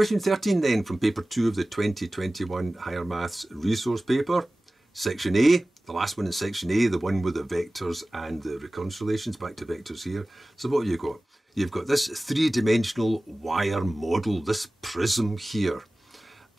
Question 13 then from paper 2 of the 2021 Higher Maths resource paper. Section A, the last one in section A, the one with the vectors and the recurrence relations, back to vectors here. So what have you got? You've got this three-dimensional wire model, this prism here.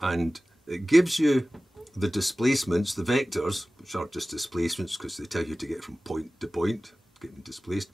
And it gives you the displacements, the vectors, which are just displacements because they tell you to get from point to point, getting displaced.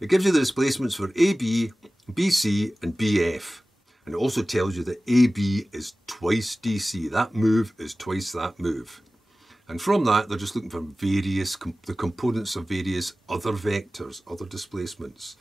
It gives you the displacements for AB, BC and BF. And it also tells you that AB is twice DC. That move is twice that move. And from that, they're just looking for various, the components of various other vectors, other displacements.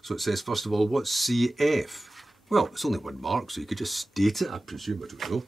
So it says, first of all, what's CF? Well, it's only one mark, so you could just state it, I presume, I don't know.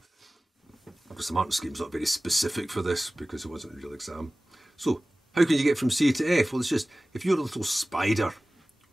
Because the marking scheme's not very specific for this, because it wasn't a real exam. So, how can you get from C to F? Well, it's just, if you're a little spider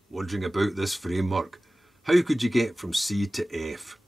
wondering about this framework, how could you get from C to F?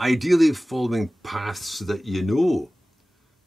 Ideally following paths that you know.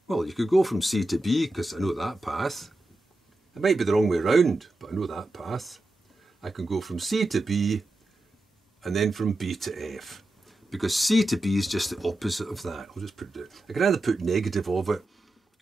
Well, you could go from C to B, because I know that path. It might be the wrong way around, but I know that path. I can go from C to B, and then from B to F. Because C to B is just the opposite of that. I'll just put it, I can either put negative of it,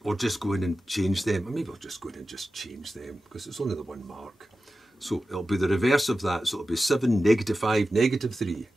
or just go in and change them. Or maybe I'll just go in and just change them, because it's only the one mark. So it'll be the reverse of that. So it'll be 7, negative 5, negative 3.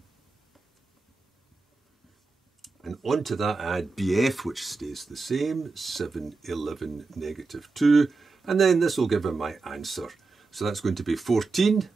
And onto that add BF, which stays the same, 7, 11, negative 2. And then this will give me my answer. So that's going to be 14,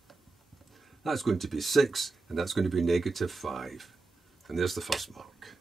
that's going to be 6, and that's going to be negative 5. And there's the first mark.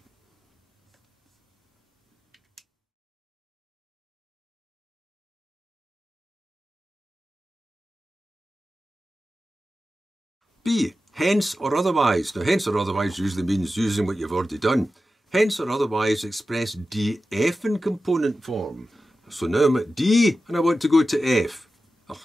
B. Hence or otherwise. Now, hence or otherwise usually means using what you've already done. Hence or otherwise express df in component form. So now I'm at D and I want to go to F. I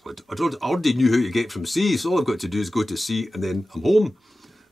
already knew how to get from C, so all I've got to do is go to C and then I'm home.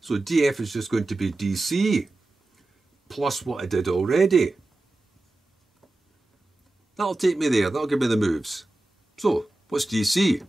So df is just going to be dc plus what I did already. That'll take me there, that'll give me the moves. So, what's dc?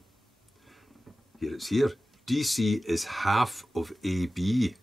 Here it's here. DC is half of AB.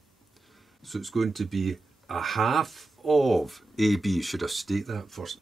So it's going to be a half of AB. Should I state that first?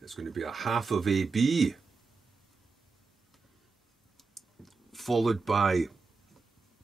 It's going to be a half of AB followed by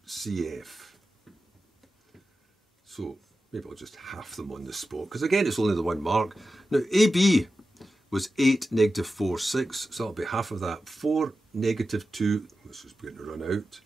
CF. So maybe I'll just half them on the spot because again it's only the one mark. Now AB was 8, negative 4, 6. So that'll be half of that. 4, negative 2, this is going to run out.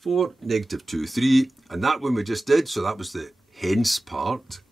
4, negative 2, 3. And that one we just did, so that was the hence part.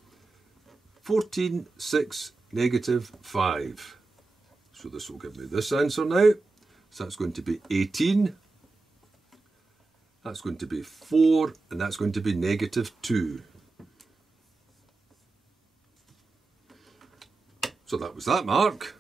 14, 6, negative 5. So this will give me this answer now. So that's going to be 18. That's going to be 4, and that's going to be negative 2. So that was that mark.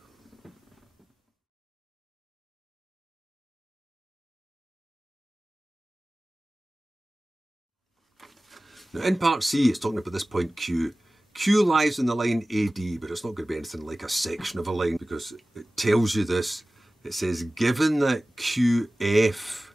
Now in part C it's talking about this point Q. Q lies in the line AD but it's not going to be anything like a section of a line because it tells you this. It says given that QF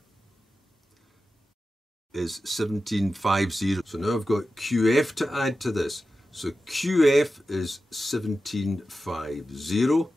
is 1750 so now I've got QF to add to this. So QF is 1750.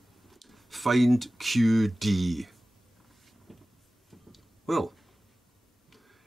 Find QD. Well,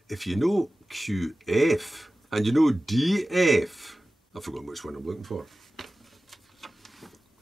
if you know QF and you know DF, I've forgotten which one I'm looking for.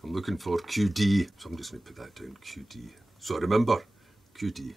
I'm looking for QD, so I'm just going to put that down, QD. So I remember QD.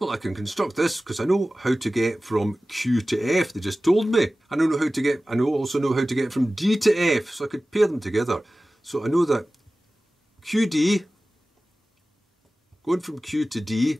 Well, I can construct this because I know how to get from Q to F. They just told me. I know how to get. I know also know how to get from D to F, so I could pair them together. So I know that QD, going from Q to D,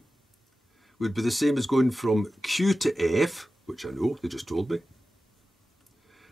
would be the same as going from Q to F, which I know, they just told me,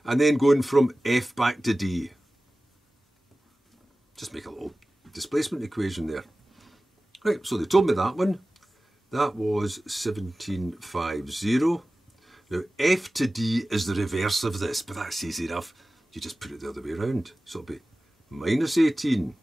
and then going from F back to D. Just make a little displacement equation there. Right, so they told me that one. That was 1750. Now F to D is the reverse of this, but that's easy enough. You just put it the other way around. So it'll be minus 18,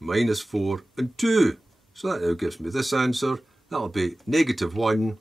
minus 4 and 2. So that now gives me this answer. That'll be negative 1,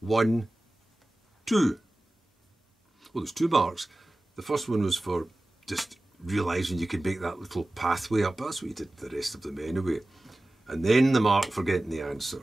1, 2. Well, there's two marks. The first one was for just realising you could make that little pathway up. That's what you did the rest of them anyway. And then the mark for getting the answer.